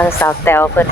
ทางสาวแตวเพิ่น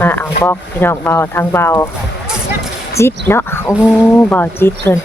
มาเอาบอกพี่น้องเบาทางเบาจิตเนาะโอ้เบาจิตเพิ่น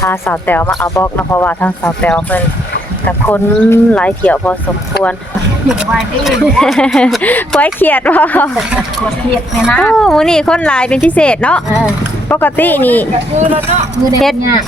พาสาวแตวมาเอาบอกเนาะเพราะว่าทางสาวแตวเพิ่นกับคนหลายเกี่ยวพอสมควรเห็นไว้ดิไว้เขียดบ่กดเทียดเนี่ยนะโอ้มื้อนี้คนหลายเป็นพิเศษเนาะเออปกตินี่มือเด็ดเนี่ย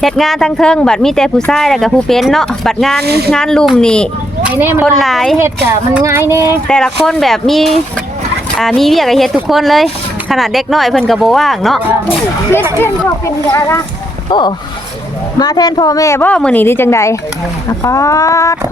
เฮ็ดงานทั้งเทิงบัดมีแต่ผู้ชายแล้วก็ผู้เป็นเนาะบัดงานงานลุมนี่ ไอ้เนี่ยมันคนหลายเห็ดจ้ะมันง่ายแน่แต่ละคนแบบมีอ่ามีเวียกให้เฮ็ดทุกคนเลย ขนาดเด็กน้อยเพิ่นก็บ่ว่างเนาะเฮ็ดเพื่อนเราเป็นยาละโอ้มาแทนพ่อแม่บ่มื้อนี้หรือจังใดอะปาดโถ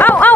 เอ้าเอ้า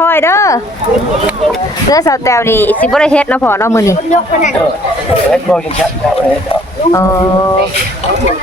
ค่อยๆเด้อเนื้อสาวแตวนี่สิบ่ได้เฮ็ดเนาะพ่อเนาะมื้อนี้ ยกไปไหน เออ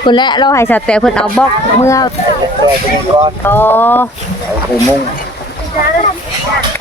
คุณและเราให้สาวแตวเพิ่นเอาบล็อกเมื่ออ๋อ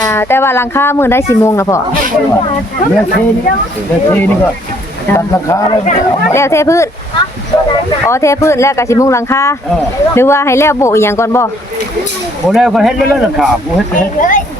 อ่าแต่ว่าหลังคามื้อได้4โมงนะพ่อเรียกทีนี่เรียกทีนี่ก็ตัดราคาแล้วเอามาแล้วเทพื้นอ๋อเทพื้นแล้วก็สิมุงหลังคาเออหรือว่าให้แล้วโบกอีหยังก่อนบ่ โอ้แล้วก็เฮ็ดแล้วราคากูเฮ็ดเฮ็ด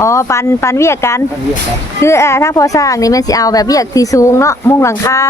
อ๋อปันปันเวียกกันมันเรียกกันคืออ่าทางพอสร้างนี่มันสิเอาแบบเวียกที่สูงเนาะมุงหลังคา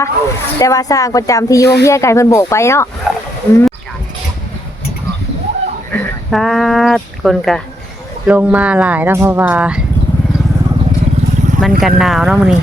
แต่ว่าสร้างประจำที่อยู่โรงเรียนไกลเพิ่นโบกไปเนาะอืมฟาดคนก็ลงมาหลายเนาะเพราะว่า มันกันหนาวเนาะมื้อนี้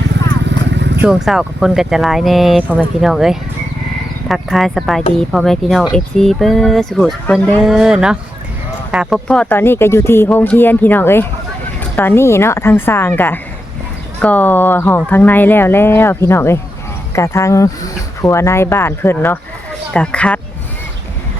ช่วงเช้ากับคนก็จะหลายแน่พ่อแม่พี่น้องเอ้ยทักทายสบายดีพ่อแม่พี่น้อง FC เบิร์สุขุสุขคนเด้อเนาะ อ่าพบพ่อตอนนี้ก็อยู่ที่โรงเรียนพี่น้องเอ้ยตอนนี้เนาะทางสร้างกะก็ห้องทางในแล้วแล้วพี่น้องเอ้ยกะทางผัวนายบ้านเพิ่นเนาะกะคัด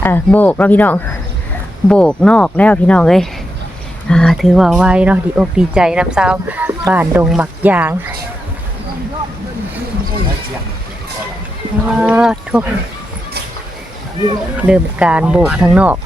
เอ่อโบกเนาะพี่น้องโบกนอกแล้วพี่น้องเอ้ยอ่าถือว่าไวเนาะดีอกดีใจน้ำเศร้าบ้านดงหมักยางว้าทุกเริ่มการโบกทางนอก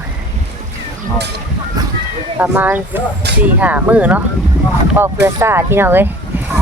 ประมาณสี่หามือเนาะออกเพื่อซาดพี่น้องเอ้ย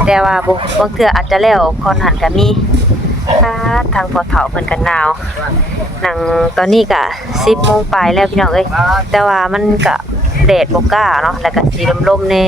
แต่ว่าบบบางเทื่ออาจจะแล้วคอนหันกับมีถ้าทางพอเถาเพิ่นกันหนาวหนังตอนนี้ก็สิบโมงปลายแล้วพี่น้องเอ้ยแต่ว่ามันก็แดดบกล้าเนาะแล้วก็สีลมๆแน่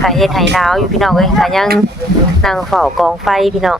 ค่ะเฮ็ดให้หนาวอยู่พี่น้องเอ้ยค่ะยังนั่งเฝ้ากองไฟพี่น้อง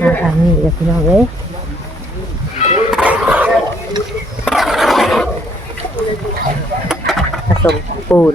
มาทางนี้พี่น้องเอ้ย ผสมปูน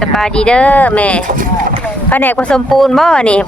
สบายดีเด้อแม่แผนกผสมปูนบ่นี่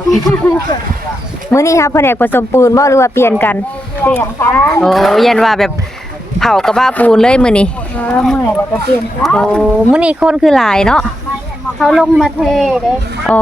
มื้อนี้ครับแผนกผสมปูนบ่หรือว่าเปลี่ยนกัน เปลี่ยนกันโอ้ยันว่าแบบเผากระบ้าปูนเลยมื้อนี้เออเมื่อยแล้วก็เปลี่ยนกันโอ้มื้อนี้คนคือหลายเนาะเขาลงมาเทเด้โอ้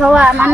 เพราะว่ามัน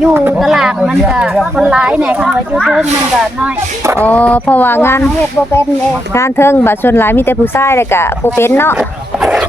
อยู่ตลาดมันก็คนร้ายเนี่ยคันว่าอยู่เพิ่งมันก็น้อยโอ้เพราะว่างานเฮ็ดบ่เป็นเด้งานเทิงบัดส่วนหลายมีแต่ผู้ชายแล้วก็ผู้เป็นเนาะ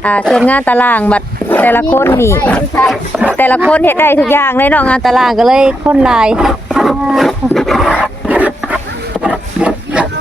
อ่าส่วนงานตารางบัดแต่ละคนนี่แต่ละคนเฮ็ดได้ทุกอย่างเลยเนาะงานตารางก็เลยคนหลาย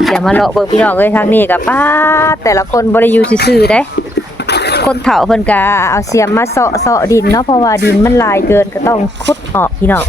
เดี๋ยวมาเลาะเบิ่งพี่น้องเอ้ยทางนี้กับป้าแต่ละคนบ่ได้อยู่ซื่อๆเด้ คนเฒ่าเพิ่นก็เอาเสียมมาเซาะเซาะดินเนาะเพราะว่าดินมันลายเกินก็ต้องขุดออกพี่น้อง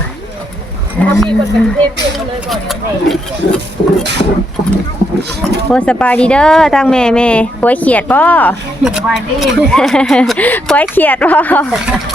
โอ้สบายดีเด้อทางแม่แม่หวยเขียดบ่เห็นไว้ดิหวยเขียดบ่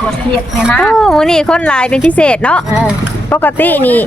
กดเทียดเนี่ยนะโอ้มื้อนี้คนหลายเป็นพิเศษเนาะเออปกตินี่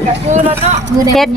มือเด็ด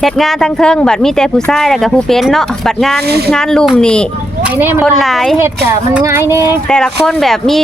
เนี่ยเฮ็ดงานทั้งเทิงบัดมีแต่ผู้ชายแล้วก็ผู้เป็นเนาะบัดงานงานลุมนี่ ไอ้เนี่ยมันคนหลาย เฮ็ดจ้ะมันง่ายแน่แต่ละคนแบบมี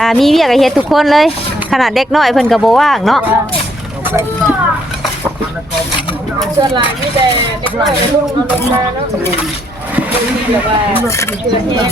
อ่ามีเวียกให้เฮ็ดทุกคนเลย ขนาดเด็กน้อยเพิ่นก็บ่ว่างเนาะ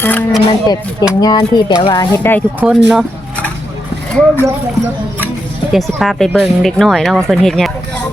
อ่ามันเป็นเป็นงานที่แบบว่าเฮ็ดได้ทุกคนเนาะเดี๋ยวสิพาไปเบิ่งเด็กน้อยเนาะว่าเพิ่นเฮ็ดหยังอ่า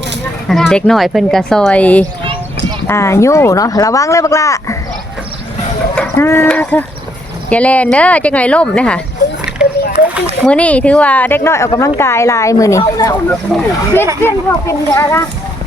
เด็กน้อยเพิ่นก็ซอยอ่ายู่เนาะระวังเลยบักละอ่าเถอะอย่าแลนเด้อจังไงล่มเด้อค่ะมื้อนี้ถือว่าเด็กน้อยออกกำลังกายหลายมื้อนี้เฮ็ดเพื่อนเราเป็นยาละ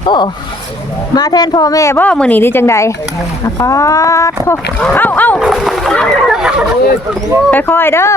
โอ้มาแทนพ่อแม่บ่มื้อนี้หรือจังใดอะปาดโถเอ้าเอ้าค่อยๆเด้อ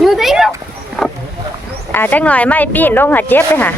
อยู่ไหนลูก อ่าจักหน่อยไม่ปีนลงหาเจ็บเลยค่ะ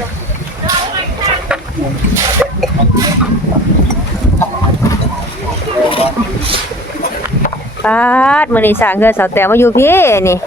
ปาดมือนี้สร้างเงินสาวแตวมาอยู่พี่นี่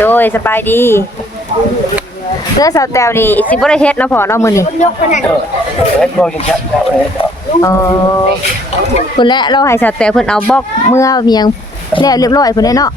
โดยสบายดีเงินสาวแต้วนี่สิบ่ได้เฮ็ดเนาะพ่อเนาะมือนี่อ๋อพุ่นและเราให้สาวแต่เพิ่นเอาบล็อกเมื่อเพียงแล้วเรียบร้อยพุ่นแหละเนาะ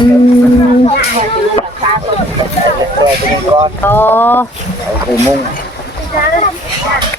อืม ตัวเป็นก้อนอ๋อคือมุง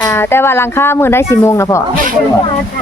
อ่าแต่ว่าหลังคามื้อได้สิโมงนะพ่อ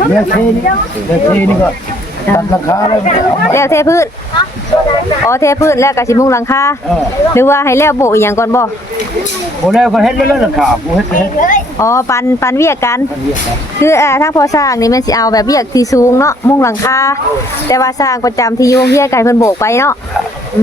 เลี้ยงเทนี่เลี้ยงเทนี่ก็ตัดราคาแล้วแล้วเทพื้นอ๋อเทพื้นแล้วก็สิมุงหลังคาเออหรือว่าให้แล้วโบกอีหยังก่อนบ่บ่แล้วก็เฮ็ดแล้วราคาบ่เฮ็ดเฮ็ดอ๋อปันปันเวียกกันมันเรียกนะคืออ่าทางพอสร้างนี่มันสิเอาแบบเวียกที่สูงเนาะมุงหลังคาแต่ว่าสร้างประจำที่อยุ่โรงเฮียนไก่เพิ่นโบกไปเนาะ อื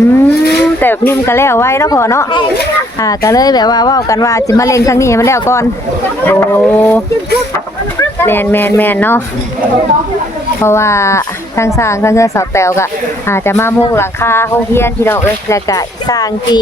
มแต่แบบนี้มันก็แล้วไว้เนาะพอเนาะอ่าก็เลยแบบว่าเว้ากันว่าสิมาเล็งทางนี้ให้มันแล้วก่อนโอ้แมนแมนแมนเนาะเพราะว่าทางสร้างทางเฮือเสาแตวก็อาจจะมามุงหลังคาโรงเรียนพี่น้องเอ้ยแล้วก็สร้างที่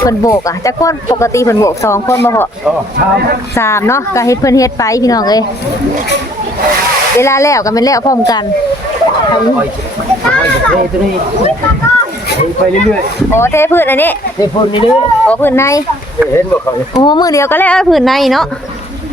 เพิ่นโบกอะจักคนปกติเพิ่นโบกสองคนบ่พออ๋อชามสามเนาะก็ให้เพื่อนเฮ็ดไปพี่น้องเอ้ยเวลาแล้วก็เป็นแล้วพร้อมกัน โอ้ยเทตัวนี้เทไปเรื่อยโอ้เทพื้นอันนี้ๆเทพ่นนี่เด้อโอ้พื้นในเห็นบ่เขาโอ้มือเดียวก็แล้วพื้นในเนาะ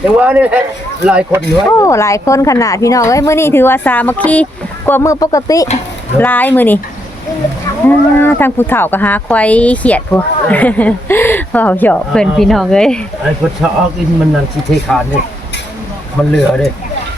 จังว่านี่แหละหลายคนอยู่โอ้หลายคนขนาดพี่น้องเอ้ยมื้อนี้ถือว่าสามัคคีกว่ามื้อปกติหลายมื้อนี้อ่าทางผู้เฒ่าก็หาควายเขียดพูเว้าหยอกเพิ่นพี่น้องเอ้ย ไอ้คนชอบกินมันนั่นสิเทคานนี่มันเหลือเด้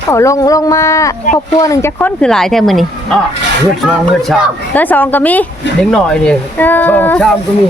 โอ้ลงลงมาครอบครัวหนึงจักคนคือหลายแท้มื้อนี้อะ เฮือดชองเฮือดชามแล้วสองก็มี เด็กหน่อยนี่เออ ชองชามก็มี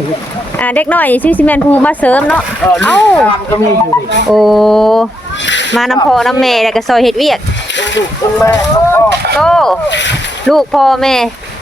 อ่าเด็กน้อยนี่ชื่อสิแม่นผู้มาเสริมเนาะเออลูเอ้า กชามก็มีอยู่นี่โอ้มาน้ำพอน้ำแม่แล้วก็ซอยเฮ็ดเวียกลูกทั้งแม่ทั้งพ่อโตลูกพ่อแม่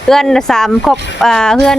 เพื่อนสามครอบอ่าเพื่อน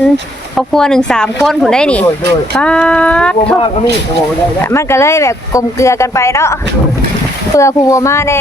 ครอบครัวหนึ่งสามคนผุนได้นี่โดยโดยป้าดบัวมากก็มีสมองได้แล้วมันก็เลยแบบกลมเกลือกันไปเนาะเพื่อผู้บัวมาแน่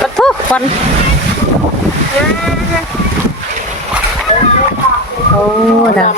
กระทุกคน โอ้ดัง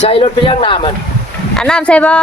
ใช้รถไปย่างน้ำมันอันน้ำใส่บ่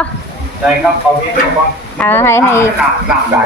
ใช่ครับเขามีเป็นว่าอ่าให้ให้น้ำน้ำได้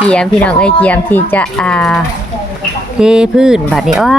เกียมพี่น้องเอ้ยเกียมที่จะอ่าเทพื้นบัดนี้ว้า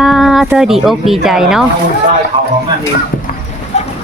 เธอดีอกดีใจเนาะไ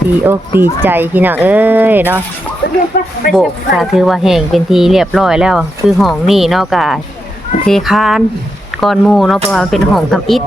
ดีอกดีใจพี่น้องเอ้ยเนาะโบกก็ถือว่าแห้งเป็นทีเรียบร้อยแล้ว คือห้องนี่เนาะกะเทคานก้อนหมูเนาะเพราะว่ามันเป็นห้องทำอิฐ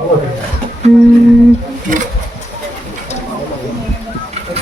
อืม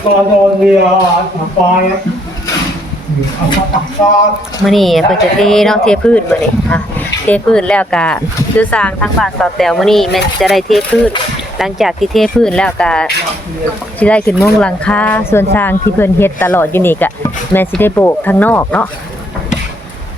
ตอนเรียนปอยมื่อนี้เพิ่นจะเทเนาะเทพื้นมื้อนี้อะเทพื้นแล้วก็คือสร้างทั้งบ้านเสาแตวมื้อนี้ม่นจะได้เทพื้น หลังจากที่เทพื้นแล้วก็สิได้ขึ้นมุงหลังคาส่วนสร้างที่เพิ่นเฮ็ดตลอดอยู่นี่ก็แม่สิได้โบกทางนอกเนาะ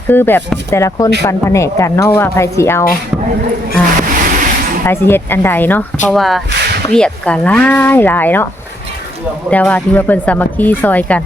คือแบบแต่ละคนปันแผนกกันเนาะว่าใครสิเอาอ่าใครสิเฮ็ดอันใดเนาะเพราะว่าเวียกก็หลายหลายเนาะแต่ว่าที่ว่าเพิ่นสามัคคีซอยกัน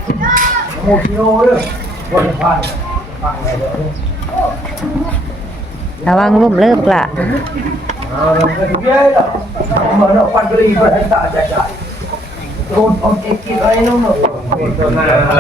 หกกิโลเลยวันพันระวังล่มเริ่มกละ นเยอะแล้วมันเอาปันกรีไปให้ตาใจใจโดนเอาเก็บกินอะไรนู่นน่ะ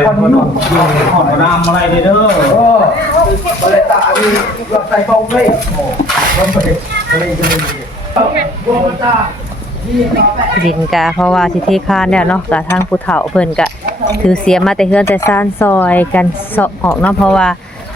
ปันนู่นขอน้ำอะไรเด้อดินกะเพราะว่าสิเทคานแล้วเนาะกะทางผู้เฒ่าเพิ่นกะถือเสียมมาแต่เฮือนแต่ซ่านซอยกันเสาะออกเนาะเพราะว่า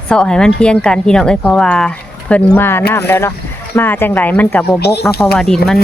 เสาะให้มันเพียงกันพี่น้องเอ้ยเพราะว่าเพิ่นมาน้ำแล้วเนาะ มาจังไดมันก็บ่บบกเนาะเพราะว่าดินมัน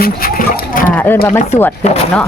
อ่าเอิ้นว่ามันสวดขึ้นเนาะ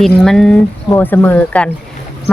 ดินมันโบเสมอกัน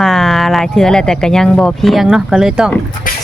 มาหลายเทือแล้วแต่ก็ยังบ่เพียงเนาะก็เลยต้อง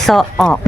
เสาะออก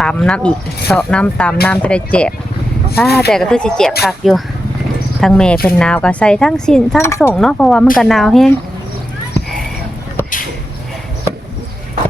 ตำน้ำอีกเสาะน้ำตำน้ำจะได้เจ็บแต่ก็คือสิเจ็บคักอยู่ทั้งแม่เพิ่นหนาวก็ใส่ทั้งสินทั้งส่งเนาะเพราะว่ามันก็หนาวแฮง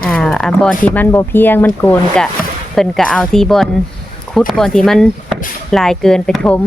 อ่าอันบอนที่มันบ่เพียงมันโกนกะ พิ่นก็เอาที่บอนคุดบอนที่มันลายเกินไปถม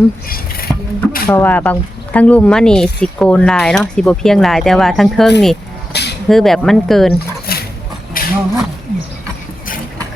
เพราะว่าบางทั้งลุ่มมันนี่สิโกนลายเนาะสิบเพียงลาย แต่ว่าทั้งเทิงนี่ คือแบบมันเกิน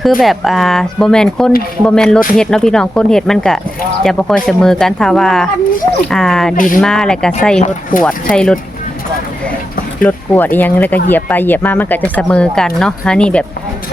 คือแบบอ่าโบแมนคนโบแมนรถเฮ็ดเนาะพี่น้องคนเฮ็ดมันก็จะบ่ค่อยเสมอกันถ้าว่าอ่าดินมาแล้วก็ใส่รถกวดใส่รถรถกวดอีหยังแล้วก็เหยียบไปเหยียบมามันก็จะเสมอกันเนาะอันนี้แบบ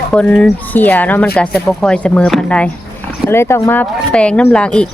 คนเขี่ยเนาะมันก็จะบ่ค่อยเสมอปานใดก็เลยต้องมาแปลงน้ำลางอีก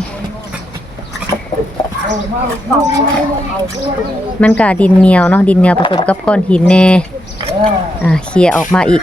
มันก็ดินเหนียวเนาะดินเหนียวผสมกับก้อนหินแน่อ่าเคลียออกมาอีก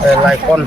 เออหลายคน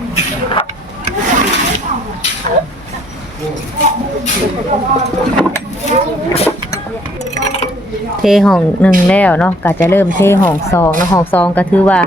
เทห้องหนึ่งแล้วเนาะก็จะเริ่มเทห้องสองเนาะห้องสองก็ถือว่า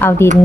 เอาดิน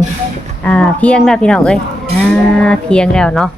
อ่าเพียงแล้พี่น้องเอ้ยอ่าเพียงแล้วเนาะ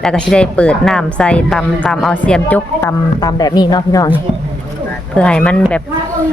แล้วก็สิได้เปิดน้ำใส่ตำตำเอาเสียมจกตำตำแบบนี้เนาะพี่น้องเพื่อให้มันแบบ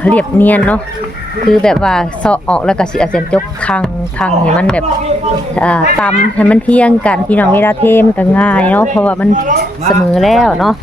เรียบเนียนเนาะ คือแบบว่าเซาะออกแล้วก็สิเอาเสียมจกคังคังให้มันแบบอ่าตำให้มันเพียงกันพี่น้องเวลาเทมันก็ง่ายเนาะเพราะว่ามันเสมอแล้วเนาะ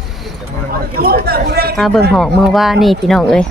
มาเบิ่งห้องมือว่านี่พี่น้องเอ้ย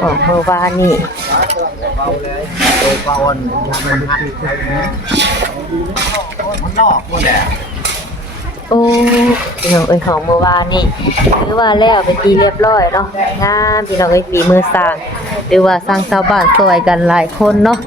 ของเมื่อวานนี่เบาอันมันหันมันนอกหมดแหละ โอ้พี่น้องเอ้ยของเมื่อวานนี่ถือว่าแล้วเป็นทีเรียบร้อยเนาะงามพี่น้องเอ้ยฝีมือสร้างหรือว่าสร้างชาวบ้านซอยกันหลายคนเนาะ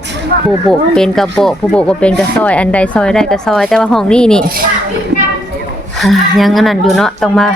ผู้บุกเป็นกระโบกผู้บุกก็เป็นกระซอย อันใดซอยได้กระซอย แต่ว่าห้องนี้นี่ยังอันนั้นอยู่เนาะต้องมา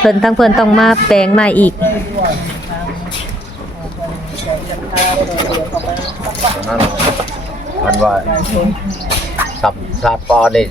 เพิ่นทั้งเพิ่นต้องมาแปลงใหม่อีกนั่นมันว่าสับชาปอนี่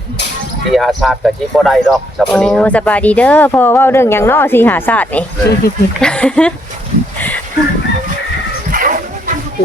ที่หาชาติกับชิบ่ได้ดอกสับโอ้นี้สบายดีเด้อพอเว้าเรื่องหยังเนาะสิหาศาสตร์นี่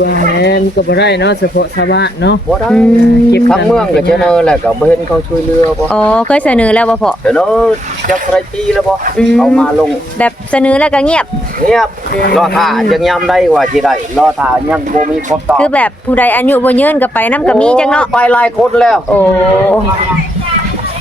ว่าแม่นก็บ่ได้เนาะเฉพาะชาวบ้านเนาะบ่ได้อืม เก็บทั้งเมืองก็เจเนอแหละก็บ่เห็นเขาช่วยเหลือบ่อ๋อเคยเสนอแล้วบ่พอ เจเนอจักไรปีแล้วบ่อืม เอามาลง แบบเสนอแล้วก็เงียบ เงียบรอท่ายังยามได้ว่าสิได้รอท่ายังบ่มีคำตอบคือแบบผู้ใดอายุบ่ยืนก็ไปน้ำก็มีจังเนาะโอ้ไปหลายคนแล้วโอ้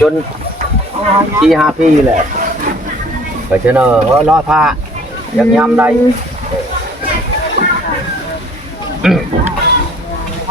จนที่ห้าปีแหละไปเจเนอเออรอท่ายังยามได้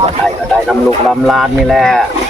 ก็ได้ก็ได้น้ำลูกน้ำลานนี่แหละ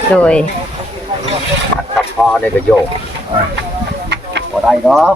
โดยขัดกับพ่อเนี่ยก็โยกก็ได้เนาะ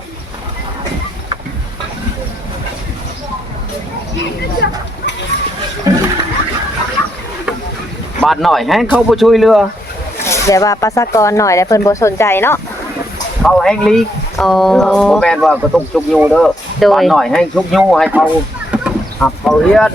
บาดหน่อยให้เขาผู้ช่วยเรือ แบบว่าประชากรหน่อยแล้วเพิ่นบ่สนใจเนาะเขาแห้งลีกอ๋อ บ่แม่นว่าก็ต้องชุกยูเด้อโดยบาดหน่อยให้ชุกยูให้เขาหับเขาเฮียน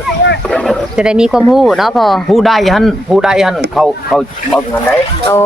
จะได้มีความรู้เนาะพอผู้ใดหันผู้ใดหันเขาเขาเบิ่งอันไหนโอ้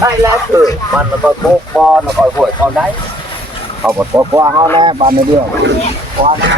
ได้แล้วคือมันมันก็ทุกบอลมันก็ห่วยเขาได้เขาหมดกว่าเขาแน่บ้านในเดียวกว่านะ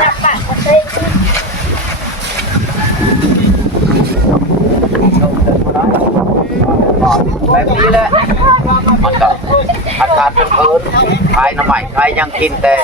แบบนี้แหละ มันก็อากาศเป็นเพินขายน้ำใหม่ขายยังกินแต่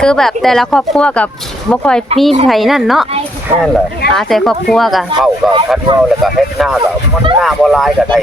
คือแบบแต่ละครอบครัวกับบ่ค่อยมีไผนั่นเนาะนั่นแหละอาศัยครอบครัวกะเข้าก็คันเว่าแล้วก็เฮ็ดหน้าก็มันหน้าบ่ลายก็ได้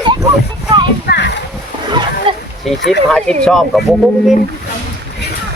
สี่ชิปห้าชิปชอบกับพวกผมกิน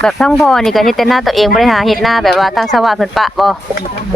แบบทั้งพ่อนี่ก็เฮ็ดแต่หน้าตัวเองบ่ได้หาเฮ็ดหน้าแบบว่าทางชาวบ้านเพิ่นปะบ่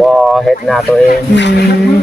บ่เฮ็ดหน้าตัวเองอืม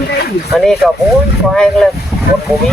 อันนี้ก็โอ้ยพอแห้งเลย รถบ่มี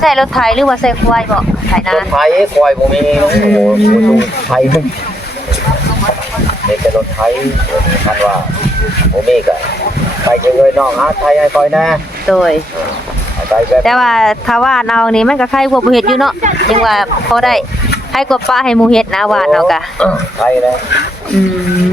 ใช้รถไถหรือว่าใช้ควายบ่ไถนารถไถควายบ่มีโอ้โหดูไถนี่เป็นรถไถคันว่าบ่มีก็ไปจังเลยน้องหาไถให้คอยแน่โดย ไปแบบแต่ว่าถ้าว่าเอานี่มันก็ใครกว่าผู้เฮ็ดอยู่เนาะยังว่าพอได้ใครกว่าป้าให้หมู่เฮ็ดนะว่าเอากะไถนะอื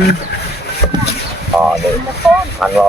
ม อ๋อนี่คันว่า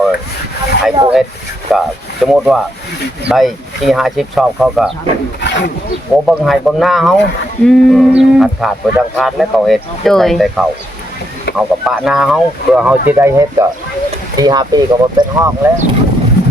ให้ผู้เฮ็ดก็สมมุติว่าได้ที่50ชอบเขาก็โอ้เบิ่งให้เบิ่งหน้าเฮาอืมขาดขาดไปดังขาดแล้วเขาเฮ็ดโดยแต่เขาเอากับปะหน้าเฮาเพื่อเฮาสิได้เฮ็ดก็ที่ห้าปีก็บ่เป็นห้องแล้ว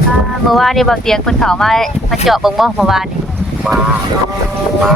อ่าเมื่อวานนี่บางเตียงเพิ่นเข้ามามาเจาะเบิ่งบ่เมื่อวานนี่มามา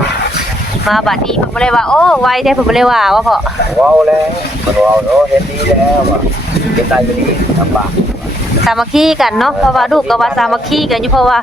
มาบัดนี้เพิ่นบ่ได้ว่าโอ้ไวแท้เพิ่นบ่ได้ว่าว่าพ่อเว้าแล้วมันเว้าเนาะเฮ็ดดีแล้วว่าเฮ็ดได้ก็ดีลำบากสามัคคีกันเนาะเพราะว่าลูกก็ว่าสามัคคีกันอยู่เพราะว่า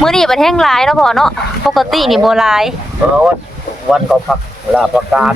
มื้อนี้บัดแห้งหลายเนาะพ่อเนาะปกตินี่บ่หลายเออวันวันเขาพักลาประการ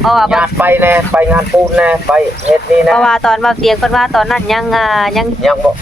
เพราะว่าบัญาดติไปแน่ไปงานปูนแน่ไปเฮ็ดนี่เพแน่ราะว่าตอนว่าเตียงเพิ่นว่าตอนนั้นยังอ่ายังยังบ่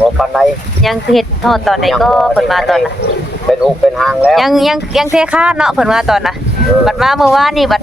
บ่ปานใดยังเฮ็ดทอดตอนไหนก็เพิ่นมาตอนน่ะเป็นอุเป็นหางแล้ว ยังยังยังเทคาดเนาะเพิ่นว่าตอนน่ะเออบัดมาเมื่อวานนี่บัด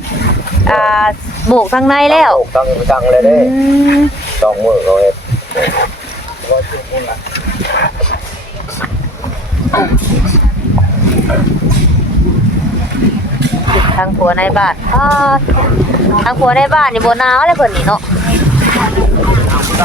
อ่าโบกทางในแล้วตั้งตั้งเลยเด้อืมสองมือเขาเฮ็ดทางผัวในบ้านอ้าทางผัวในบ้านนี่บ่หนาวเลยเพิ่นนี่เนาะ ห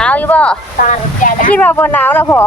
นาวอยู่บ่ตาแก่คิดว่าบ่หนาวแล้วพอ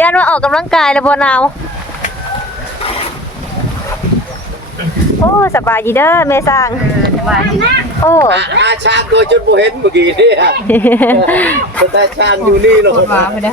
ย่านว่าออกกำลังกายแล้วบ่หนาว โอ้สบายดีเด้อแม่สร้างโอ้อาช้างตัวจนบ่เห็นเมื่อกี้นี่แต่ช้างอยู่นี่เนาะมาไม่ได้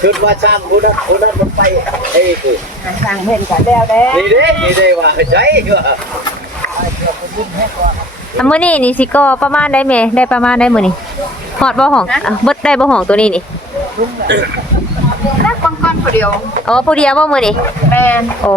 คือว่าช้างผู้นั้นผู้นั้นมันไปเอ้คือทางเห็นกันแล้วเด้นี่เด้นี่เด้ว่าใจก็ อันมื้อนี้นี่สิก็ประมาณได้แม่ได้ประมาณได้มื้อนี้ฮอดบ่ห้องอะเบิดได้บ่ห้องตัวนี้นี่นักบังกอนผู้เดียวอ๋อผู้เดียวบ่มื้อนี้แม่นโอ้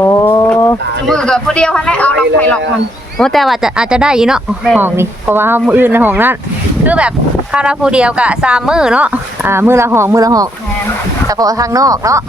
มือกับผู้เดียวหั่นแหละเอาล็อกไปล็อกมันโอ้แต่ว่าจะอาจจะได้อยู่เนาะแม่ห้องนี่เพราะว่าเฮามื้ออื่นในห้องนั้นคือแบบคาราผู้เดียวกะสามมื้อเนาะอ่ามื้อละห้องมื้อละห้องแม่นเฉพาะทางนอกเนาะ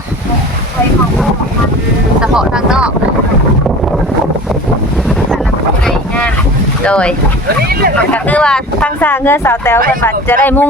ไปของของมันเฉพาะทางนอกแต่ละผู้ใดงานโดย ก็คือว่าทางสร้างเงินสาวแตวเพิ่นว่าจะได้มุ่ง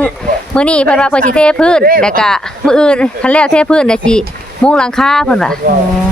มื้อนี้เพิ่นว่าเพิ่นสิเทพื้นแล้วก็มื้ออื่นคันแล้วเทพื้นแล้วสิมุ่งหลังคาเพิ่นว่า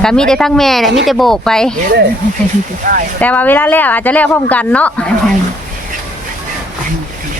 ก็มีแต่ทั้งแม่เนี่ยมีแต่โบกไป แต่ว่าเวลาแล้วอาจจะแล้วพร้อมกันเนาะ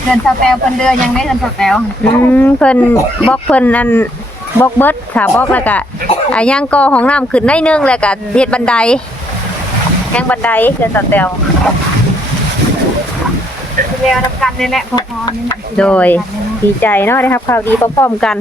เดินสแปลเพิ่นเดือยังได้เดินสแปลอืมเพิ่นบอกเพิ่นนั่นบอกเบิดถ้าบอกแล้วก็อะย่างกอของน้ำขึ้นหน้นึงแล้วก็เฮ็ดบันไดย่างบันไดเดินสาวแตว เรียวนำกันนี่แหละพอๆนี่แหละโดยดีใจเนาะได้รับข่าวดีพร้อมๆกัน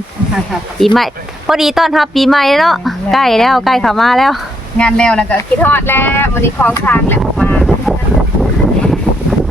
ปีใหม่ พอดีต้อนรับปีใหม่เนาะใกล้แล้วใกล้เข้ามาแล้ว งานแล้วแล้วก็คิดฮอดแล้ววันนี้คลองทางแหละออกมา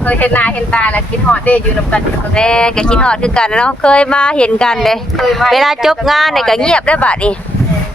เคยเห็นหน้าเห็นตาแล้วคิดฮอดเด้อยู่นำกันอยู่กับแม่ก็คิดฮอดคือกันเนาะเคยมาเห็นกันเด้เคยมาเวลาจบงานเนี่ยก็เงียบได้อบัดนี้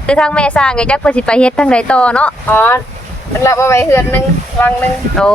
คือทางแม่สร้างไงจักเพิ่นสิไปเฮ็ดทางใดต่อเนาะอ๋อ มันรับเอาไว้เฮือนหนึงลังหนึงโอ้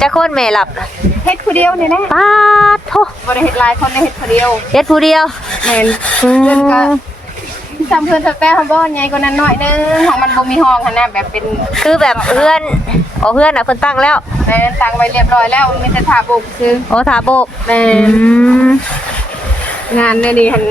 จักคนแม่หลับน่ะเฮ็ดผู้เดียวนี่แหละปาดโทบ่ได้เฮ็ดหลายคนได้เฮ็ดผู้เดียวเฮ็ดผู้เดียวแม่นอืมเพื่อนก็จำเพื่อนสแปรเขาบ่ใหญ่กว่านั้นหน่อยนึงของมันบ่มีห้องหั่นน่ะแบบเป็นคือแบบเพื่อนอ๋อเพื่อนน่ะเพิ่นตั้งแล้วแม่นตั้งไว้เรียบร้อยแล้วมีแต่ถาบุกคือโอ้ถาโบกแม่อืน มงานในนี่หั่น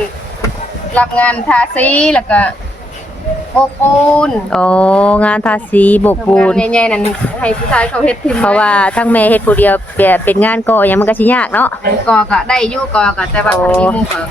รับงานทาสีแล้วก็โบกปูนโอ้งานทาสีโบกปูนงานใหญ่ๆนั่นให้ผู้ชายเขาเฮ็ดทิมเพราะว่าทั้งแม่เฮ็ดผู้เดียวแบบเป็นงานก่อหยังมันก็สิยากเนาะกอก็ได้อยู่กอก็แต่ว่าโอ้คนมีหมู่ก็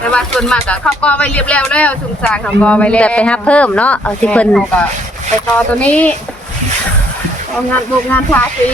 แต่ว่าส่วนมากก็เขากอไว้เรียบแล้วแล้วสุงสางเขากอไว้แล้วแบบไปหับเพิ่มเนาะเอาที่เพิ่นเขาก็ไปต่อตัวนี้เอางานบุกงานทาสี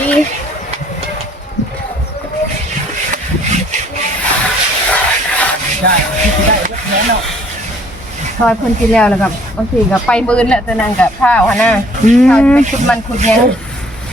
ซอยเพิ่นกินแล้วแล้วกับบางทีก็ไปมื้อแหละแต่นั้นก็ข้าวหั่นน่ะอืม ข้าวไปขุดมันขุดหยัง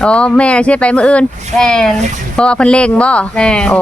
อ๋อแม่น่ะสิไปมื้ออื่น แม่น เพราะว่าเพิ่นเร่งบ่แม่นโอ้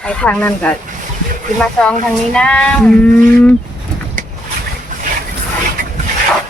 ไปทางนั้นก็สิมาซองทางนี้นะอืม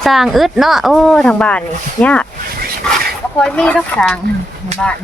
สร้างอึดเนาะ โอ้ทางบ้านนี่ยากบ่ค่อยมีดอกสางในบ้าน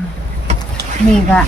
มีก็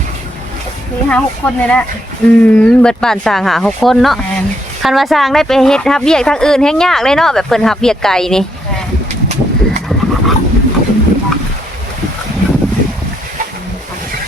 มีห้าหกคนนี่แหละอืมเบิดบ้านสร้างหาหกคนเนาะ แม่น คันว่าสร้างได้ไปเฮ็ดรับเวียกทางอื่นแฮงยากเลยเนาะแบบเพิ่นรับเวียกไกลนี่แม่น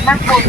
นักบุญ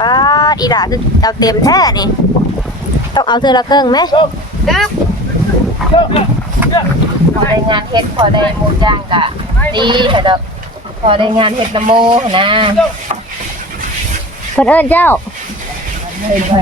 ป้าดอีหล่าคือเอาเต็มแท้นี่ ต้องเอาเทื่อละครึ่งไหมดึบพอได้งานเฮ็ดพอได้หมูย่างก็ดีแต่ดอกพอได้งานเฮ็ดละโมหั่นนะเพิ่นเอิ้นเจ้าเห็นไผ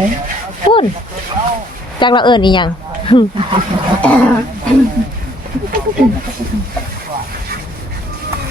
พุ่นจักเราเอิ้นอีหยัง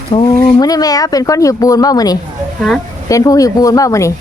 โอ้มื้อนี้แม่เอาเป็นคนหิวปูนบ่มื้อนี้ฮะเป็นผู้หิวปูนบ่มื้อนี้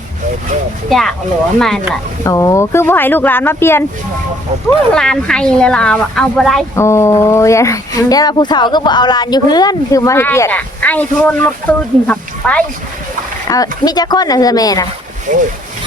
จากหลวมันล่ะโอ้คือบ่ให้ลูกหลานมาเปลี่ยนลานให้เลยเราเอาไปได้โอ้ยายยายว่าผู้เฒ่าคือบ่เอาหลานอยู่เฮือนคือมาเฮ็ดเวียกไอ้ทุนมาตื้นขับไปเอามีจักคนน่ะเฮือนแม่น่ะ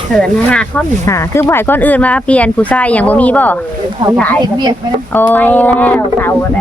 เถินห้าคนค่ะ คือบ่ให้คนอื่นมาเปลี่ยนผู้ชายหยังบ่มีบ่เขาใหญ่โอ้ไปแล้วเสาอะไร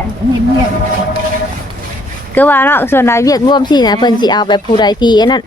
คือว่าเนาะส่วนรายเวียกร่วมสินะเพิ่นสิเอาแบบผู้ใดที่อันนั้น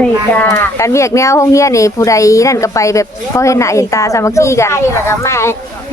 สี่กาการเวียกแนวโรงเรียนนี่ผู้ใดนั่นก็ไปแบบพอเห็นหน้าเห็นตาสามัคคีกันไปแล้วก็แม่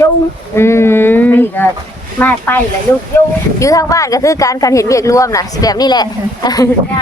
ยุ่งอืมนี่ก็ แม่ไปแล้วยุ่งยุ่งอยู่ทางบ้านก็คือการคันเห็นเวียกร่วมน่ะสิแบบนี้แหละ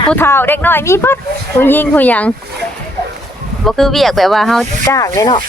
ผู้เฒ่าเด็กน้อยมีเบิดผู้หญิงผู้หยังบ่คือเวียกแบบว่าเฮาจ้างเลยเนาะ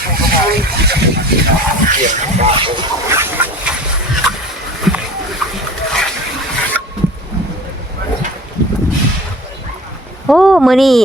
โอ้มื้อนี้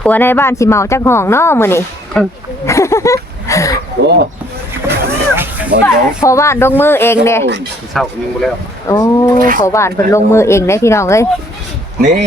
ผัวในบ้านสิเมาจักห้องเนาะมื้อนี้โอ้บ่ได้ พอบ้านลงมือเองเด้เช่ายิงไปแล้วโอ้พอบ้านเพิ่นลงมือเองได้พี่น้องเอ้ยนี่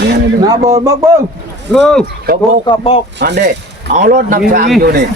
นี่อะไรดูนาบนบักเบิ้งเร็วกระบอกกระบอกอันเด้เอารถนำทางอยู่นี่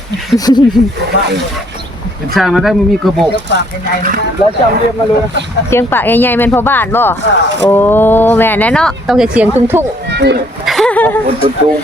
เป็นช่างมาได้มันมีกระบอกแล้วจำเรียกมาเลยเสียงปากใหญ่ๆแม่นพอบ้านบ่โอ้แม่นแน่เนาะต้องเฮ็ดเสียงทุ่งคนตุ้งตุ้ง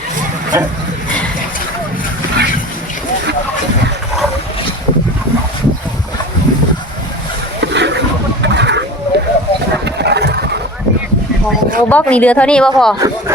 อ้บอกนี่เดือเท่านี้บ่พอ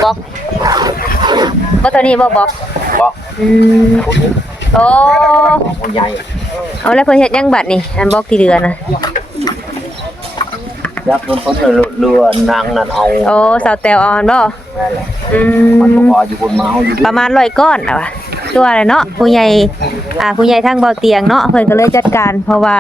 บอกบ่เท่านี้บ่บอกบอกอืมโอ้คนใหญ่เอาแล้วเพิ่นเฮ็ดหยังบัดนี่อันบอกที่เดือนะยักษ์มันเพิ่นเรือนางนั่นเอาโอ้สาวแตวเอาอันบ่แม่นแหละอืมันมพออยู่บนเมาอยู่ประมาณ100ก้อนอะว่ะตัวอะไรเนาะผู้ใหญ่อ่าผู้ใหญ่ทางเบาเตียงเนาะเพิ่นก็เลยจัดการเพราะว่า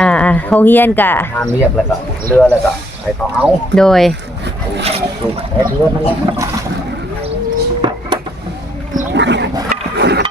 อ่าอ่าโรงเรียนก็งานเรียกแล้วก็เรือแล้วก็ ให้เขาเอาโดย ลูกไอ้เรือนั่น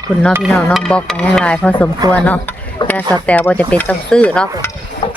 คุณเนาะพี่น้องเนาะบอกกันยังหลายพอสมควรเนาะแล้วสแตลบ่จะเป็นต้องซื้อเนาะ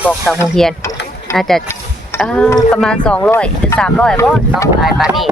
บอกทางโรงเรียนอาจจะอ่าประมาณ200หรือ300บ่เนาะหลายปานนี้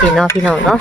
พี่น้องพี่น้องเนาะ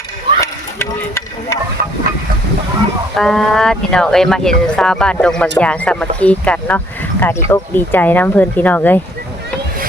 ป้าดพี่น้องเอ้ยมาเห็นชาวบ้านดงบางอย่างสามัคคีกันเนาะกาดีอกดีใจน้ำเพิ่นพี่น้องเอ้ย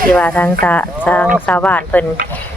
ที่ว่าทางสาทางชาวบ้านเพิ่น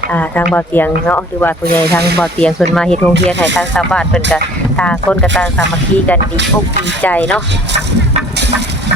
อ่าทางบ่อเตียงเนาะหรือว่าผู้ใหญ่ทางบ่อเตียงเพิ่นมาเฮ็ดโรงเรียนให้ทางชาวบ้านเพิ่นก็ต่างคนก็ต่างสามัคคีกันดีอกดีใจเนาะ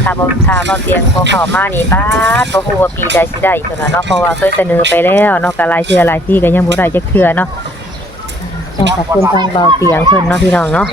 ถ้าบ่ถ้าบ่อเตียงบ่เข้ามานี่ป้าดบ่ฮู้ว่าปีใดสิได้เพิ่นว่าเนาะเพราะว่าเคยเสนอไปแล้วเนาะก็หลายเทื่อหลายที่ก็ยังบ่ได้จักเทื่อเนาะต้องขอบคุณทางบ่อเตียงเพิ่นเนาะพี่น้องเนาะ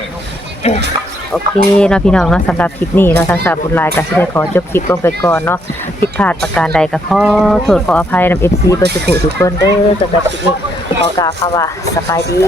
โอเคเนาะพี่น้องเนาะสำหรับคลิปนี้เนาะทางสาวบุญลายก็สิได้ขอจบคลิปลงไปก่อนเนาะผิดพลาดประการใดก็ขอโทษขออภัยนำ FC เบอร์สุขุทุกคนเด้อสำหรับคลิปนี้ขอกล่าวคำว่าสบายดี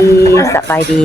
สบายดี